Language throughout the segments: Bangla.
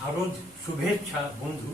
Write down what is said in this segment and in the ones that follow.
শারদ শুভেচ্ছা, বন্ধু,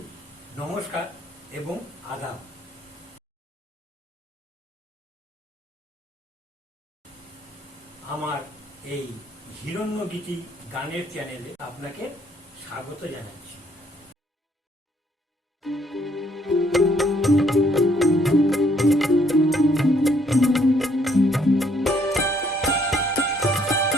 নমস্কার এবং আদাব। আমার এই হিরণ্য গীতি গানের চ্যানেলে আপনাকে স্বাগত জানাচ্ছি।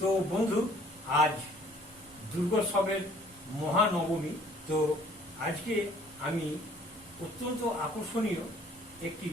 তো বন্ধু, আজ দুর্গোৎসবের মহানবমী। তো আজকে আমি অত্যন্ত আকর্ষণীয় একটি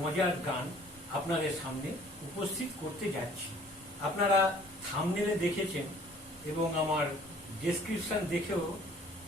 মজার গান আপনাদের সামনে উপস্থিত করতে যাচ্ছি। আপনারা থামনেলে দেখেছেন এবং আমার ডেসক্রিপশন দেখেও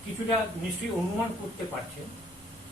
কিছুটা নিশ্চয়ই অনুমান করতে পারছেন।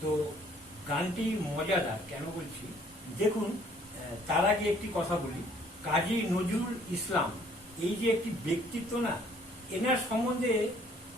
তো গানটি মজাদার, কেন বলছি? দেখুন তার আগে একটি কথা বলি। কাজী নজরুল ইসলাম এই যে একটি ব্যক্তিত্ব না, এনার সম্বন্ধে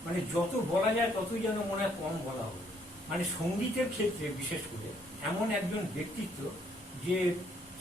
মানে যত বলা যায় ততই যেন মনে হয় কম বলা হবে মানে সঙ্গীতের ক্ষেত্রে বিশেষ করে এমন একজন ব্যক্তিত্ব যে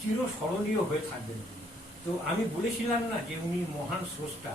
চিরস্মরণীয় হয়ে থাকবেন। তো আমি বলেছিলাম না যে উনি মহান স্রষ্টা,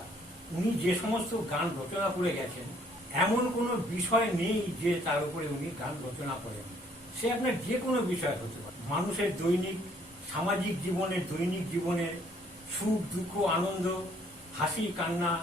উনি যে সমস্ত গান রচনা করে গেছেন, এমন কোনো বিষয় নেই যে তার উপরে উনি গান রচনা করেন। সে আপনার যে কোনো বিষয় হতে পারে। মানুষের দৈনিক, সামাজিক জীবনের দৈনিক জীবনের সুখ, দুঃখ, আনন্দ, হাসি, কান্না,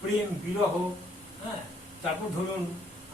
প্রেম, বিরহ হ্যাঁ? তারপর ধরুন,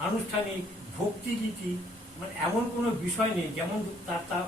আনুষ্ঠানিক ভক্তিগীতি মানে এমন কোনো বিষয় নেই, যেমন তার তা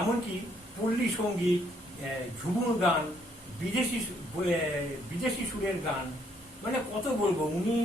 এমনকি পল্লী সংগীত ঝুমুর গান, বিদেশি বিদেশি সুরের গান মানে কত বলব, উনি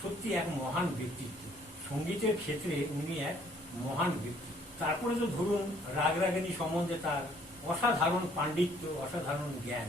সত্যি এক মহান ব্যক্তিত্ব সঙ্গীতের ক্ষেত্রে উনি এক মহান ব্যক্তি। তারপরে তো ধরুন রাগ রাগানি সম্বন্ধে তার অসাধারণ পাণ্ডিত্য, অসাধারণ জ্ঞান।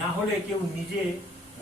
না হলে কেউ নিজে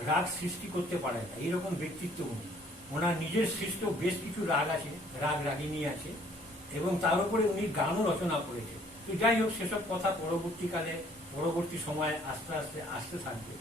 রাগ সৃষ্টি করতে পারে না। এইরকম ব্যক্তিত্ব উনি। ওনার নিজের সৃষ্ট বেশ কিছু রাগ আছে, রাগ রাগিনী আছে, এবং তার উপরে উনি গানও রচনা করেছে তো যাই হোক, সেসব কথা পরবর্তীকালে, পরবর্তী সময়ে আস্তে আস্তে আসতে থাকবে।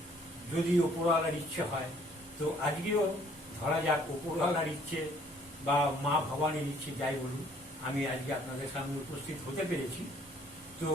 যদি ওপরওয়ালার ইচ্ছে হয়, তো আজকেও ধরা যাক ওপরওয়ালার ইচ্ছে বা মা ভবানীর ইচ্ছে, যাই বলুন, আমি আজকে আপনাদের সামনে উপস্থিত হতে পেরেছি। তো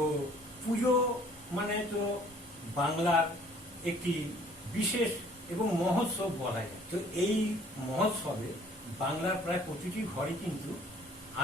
পুজো মানে তো বাংলার একটি বিশেষ এবং মহোৎসব বলা যায়। তো এই মহোৎসবে বাংলার প্রায় প্রতিটি ঘরে কিন্তু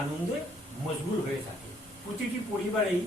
আনন্দে মজবুর হয়ে থাকে। প্রতিটি পরিবারেই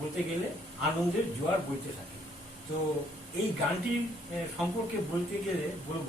বলতে গেলে আনন্দের জোয়ার বইতে থাকে। তো এই গানটির সম্পর্কে বলতে গেলে বলব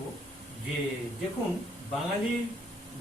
যে, দেখুন বাঙালির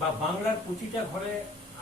বা বাংলার প্রতিটা ঘরে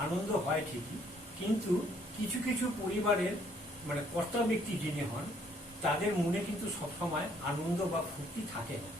আনন্দ হয় ঠিকই, কিন্তু কিছু কিছু পরিবারের মানে কর্তা ব্যক্তি যিনি হন, তাদের মনে কিন্তু সবসময় আনন্দ বা ফুর্তি থাকে না?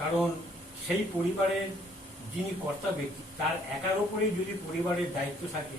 কারণ সেই পরিবারের যিনি কর্তা ব্যক্তি, তার একার ওপরেই যদি পরিবারের দায়িত্ব থাকে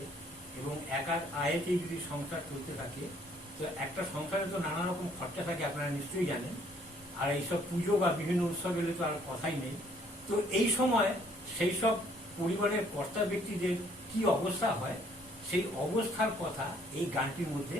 এবং একার আয়েতেই যদি সংসার চলতে থাকে, তো একটা সংসারে তো নানা রকম খরচা থাকে, আপনারা নিশ্চয়ই জানেন। আর এইসব পুজো বা বিভিন্ন উৎসব এলে তো আর কথাই নেই। তো এই সময় সেই সব পরিবারের কর্তা ব্যক্তিদের কি অবস্থা হয়? সেই অবস্থার কথা এই গানটির মধ্যে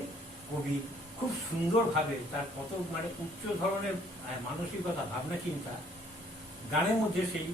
কবি খুব সুন্দরভাবে তার কত মানে উচ্চ ধরনের মানসিকতা, ভাবনা, চিন্তা গানের মধ্যে সেই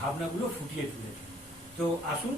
ভাবনাগুলো ফুটিয়ে তুলেছে। তো আসুন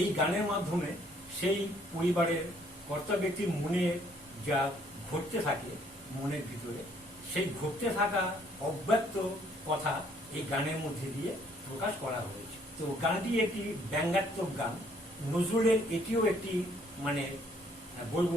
এই গানের মাধ্যমে সেই পরিবারের কর্তা ব্যক্তির মনে যা ঘটতে থাকে মনের ভিতরে, সেই ঘটতে থাকা অব্যক্ত কথা এই গানের মধ্যে দিয়ে প্রকাশ করা হয়েছে। তো গানটি একটি ব্যঙ্গাত্মক গান। নজরুলের এটিও একটি মানে বলব,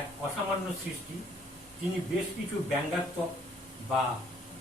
এক অসামান্য সৃষ্টি। তিনি বেশ কিছু ব্যঙ্গাত্মক বা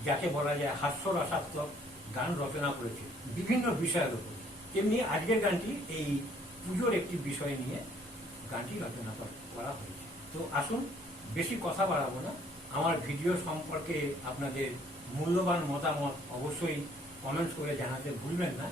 যাকে বলা যায় হাস্যরসাত্মক গান রচনা করেছে বিভিন্ন বিষয়ের উপর। তেমনি আজকের গানটি, এই পুজোর একটি বিষয় নিয়ে গানটি রচনা করা হয়েছে। তো আসুন, বেশি কথা বাড়াবো না। আমার ভিডিও সম্পর্কে আপনাদের মূল্যবান মতামত অবশ্যই কমেন্টস করে জানাতে ভুলবেন না।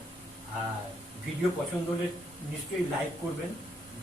আর ভিডিও পছন্দ হলে নিশ্চয়ই লাইক করবেন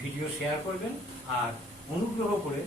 ভিডিও শেয়ার করবেন, আর অনুগ্রহ করে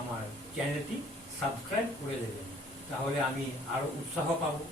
আমার চ্যানেলটি সাবস্ক্রাইব করে দেবেন। তাহলে আমি আরও উৎসাহ পাবো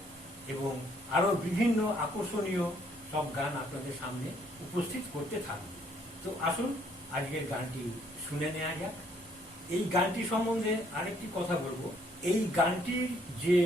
এবং আরও বিভিন্ন আকর্ষণীয় সব গান আপনাদের সামনে উপস্থিত করতে থাকব। তো আসুন, আজকের গানটি শুনে নেওয়া যাক। এই গানটি সম্বন্ধে আরেকটি কথা বলব। এই গানটির যে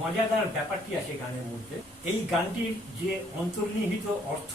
মজাদার ব্যাপারটি আছে গানের মধ্যে, এই গানটির যে অন্তর্নিহিত অর্থ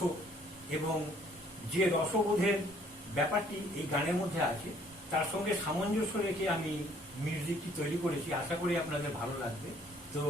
এবং যে রসবোধের ব্যাপারটি এই গানের মধ্যে আছে তার সঙ্গে সামঞ্জস্য রেখে আমি মিউজিকটি তৈরি করেছি। আশা করি আপনাদের ভালো লাগবে। তো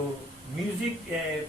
মিউজিক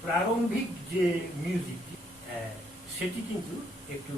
প্রারম্ভিক যে মিউজিকটি আহ, সেটি কিন্তু একটু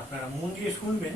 আপনারা মন দিয়ে শুনবেন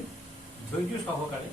ধৈর্য সহকারে।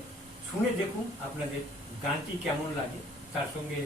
শুনে দেখুন আপনাদের গানটি কেমন লাগে। তার সঙ্গে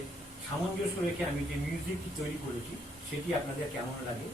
সামঞ্জস্য রেখে আমি যে মিউজিকটি তৈরি করেছি সেটি আপনাদের কেমন লাগে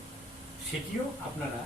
সেটিও আপনারা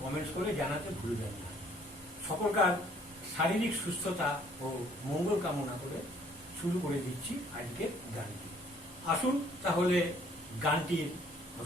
কমেন্টস করে জানাতে ভুলবেন না। সকলকার শারীরিক সুস্থতা ও মঙ্গল কামনা করে শুরু করে দিচ্ছি আজকে গানটি। আসুন তাহলে গানটির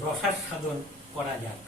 রসাস্বাদন করা যাক।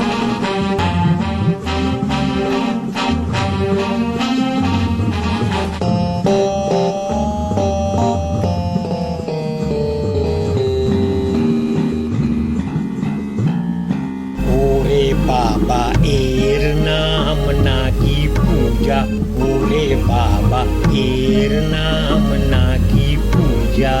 পূজা।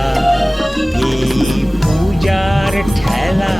এই পূজার ঠেলা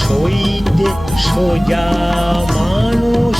সইতে সোজা মানুষ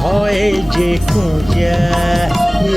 হয় যে কুঁজা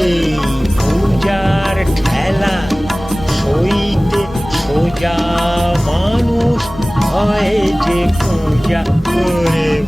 এই পূজার ঠেলা সইতে সোজা মানুষ হয় যে পূজা করে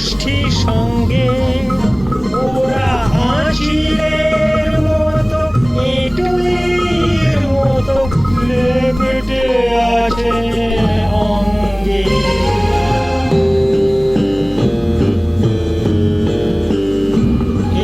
গোষ্ঠী সঙ্গে ওরা হাসিলের মতো এটুলির মতো লেপটে আছে অঙ্গে।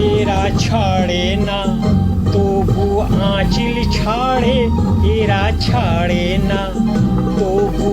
এরা ছাড়ে না, তবু আঁচিল ছাড়ে, এরা ছাড়ে না, তবু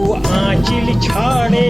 টনসিল ছাড়ে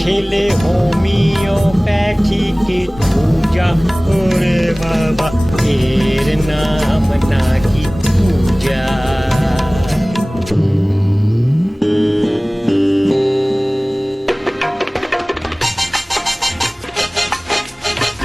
খেলে হোমিওপ্যাথিক পূজা ওরে বাবা, এর নাম নাকি পূজা?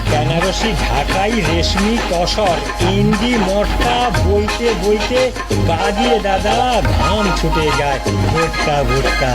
বেনারসি ঢাকাই রেশমি তসর ইন্দি মটকা বইতে বইতে গা দাদা, ঘাম ছুটে যায় ভোটকা ভোটকা।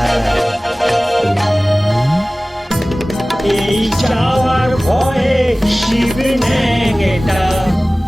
এই চাওয়ার ভয়ে শিব ন্যাংটা।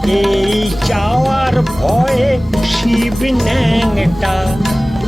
এই চাওয়ার ভয়ে শিব ন্যাংটা।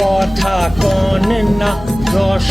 কথা কন না রস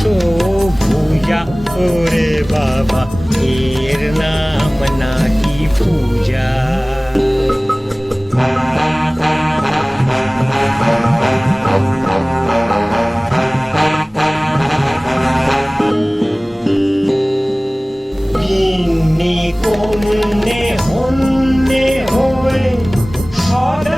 পূজা ওরে বাবা, এর নাম নাকি পূজা?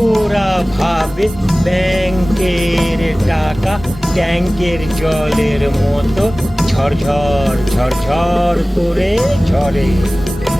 ওরা ভাবে ব্যাংকের টাকা ট্যাঙ্কের জলের মতো ঝরঝর ঝরঝর করে ঝরে।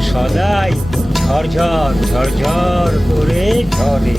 সদাই ঝরঝর ঝরঝর করে ঝরে।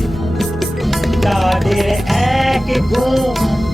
তাদের এক গো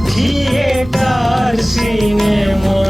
থিয়েটার সিনেমা,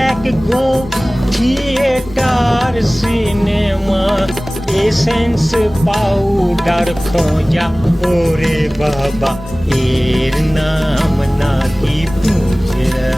এক গো থিয়েটার সিনেমা। এসেন্স পাউডার খোঁজা ওরে বাবা, এর নাম নাকি পূজা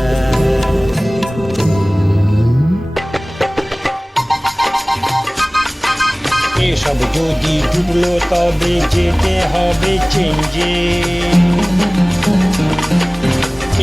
এসব যদি ডুবলো তবে যেতে হবে চেঞ্জে।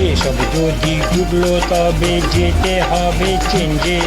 এসব যদি ডুবলো তবে যেতে হবে চেঞ্জে।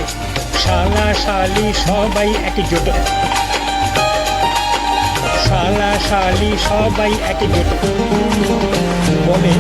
শালা শালি সবাই একজোট। শালা শালি সবাই একজোট। বলে,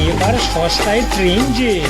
এবার সস্তায় ট্রেন যে।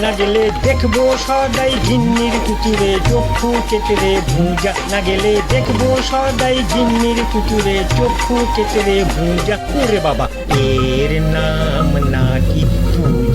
না গেলে দেখব সদাই ঘিন্নির কুতুরে চক্ষু কেতরে ভুজা। না গেলে দেখব সদাই ঘিন্নির কুতুরে চক্ষু কেতরে ভুজা। ওরে বাবা, এর নাম নাকি পূজা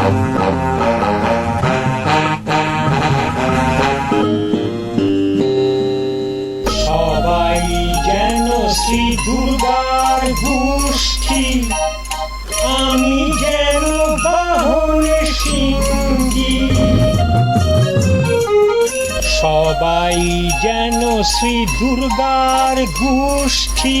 সবাই যেন শ্রী দুর্গার গোষ্ঠী।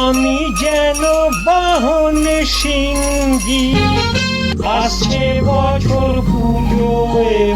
আমি যেন বাহন সিঙ্গি আসছে বছর পুজো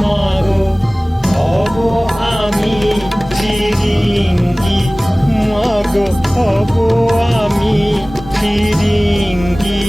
মারো হব আমি ফিরিঙ্গি। মাগো, হব আমি ফিরিঙ্গি।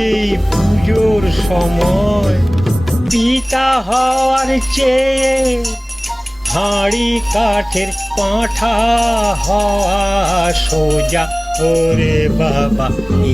এই পুজোর সময় পিতা হওয়ার চেয়ে হাঁড়ি কাঠের পাঁঠা হওয়া সোজা। ওরে বাবা,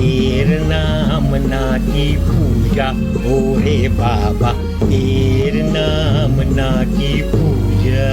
এর নাম নাকি পূজা? ওরে বাবা, এর নাম নাকি পূজা?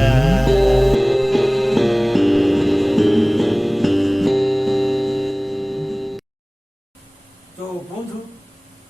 তো বন্ধু,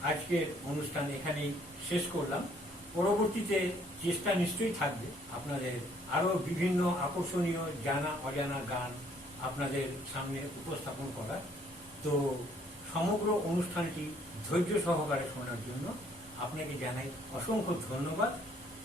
আজকের অনুষ্ঠান এখানেই শেষ করলাম। পরবর্তীতে চেষ্টা নিশ্চয়ই থাকবে। আপনাদের আরও বিভিন্ন আকর্ষণীয় জানা, অজানা গান আপনাদের সামনে উপস্থাপন করার। তো সমগ্র অনুষ্ঠানটি ধৈর্য সহকারে শোনার জন্য আপনাকে জানাই অসংখ্য ধন্যবাদ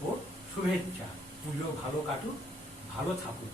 ও শুভেচ্ছা। পুজো ভালো কাটুক, ভালো থাকুন